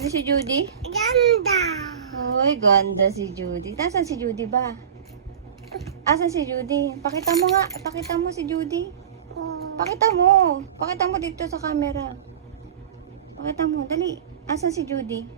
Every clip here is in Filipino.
Ano si Judy? Ganda. Uy, ganda si Judy. Nasaan si Judy ba? Asan si Judy? Pakita mo nga. Pakita mo si Judy. Pakita mo. Pakita mo dito sa camera. Pakita mo. Dali. Asan si Judy?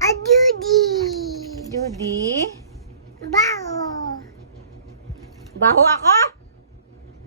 A Judy. Judy? Bao. Baho ako?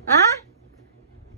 Ha?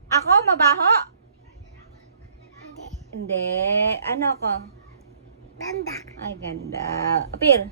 Ako? Mabaho? Hindi. Hindi. Ano ako? Ganda. Ay, ganda. Apil.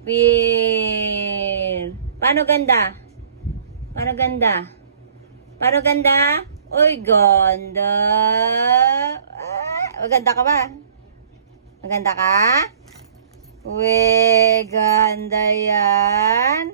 Apil. Paano ganda? Paano ganda? Paano ganda? Uy, ganda. Ah, maganda ka ba? Maganda ka? Uy, ganda yan.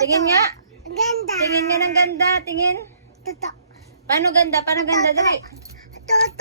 Tingin nga. Ganda. Tingin nga ng ganda. Tingin. Toto. Paano ganda? Paano ganda? Dali. Toto.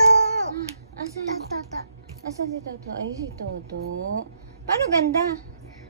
Asan? Si Toto? Ay, si Toto. Paano ganda?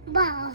Bao.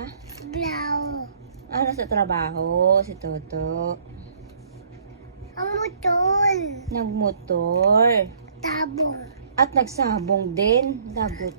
Ha? Bao. Ah, nasa trabaho si Toto. Ang mutol. Nagmotor. Tabong. At nagsabong din. Lagot.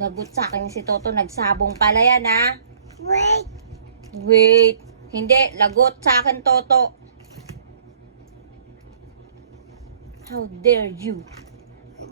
Lagot sa akin si Toto. Nagsabong pala yan, ha? Wait. Wait. Hindi. Lagot sa akin, Toto. How dare you?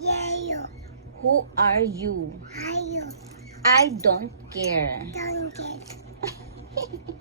Yayo. Who are you? Hayo. I don't care. Don't get.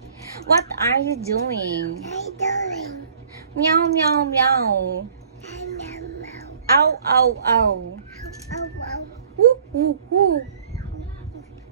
What are you doing? How doing? Meow, meow, meow. Mouse. Ow, ow, ow. Oh, oh. Woo, woo, woo.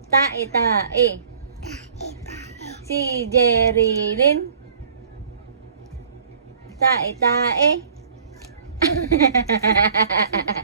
Tae, tae. Tae, tae. Si Jerry Lynn. Tae, tae.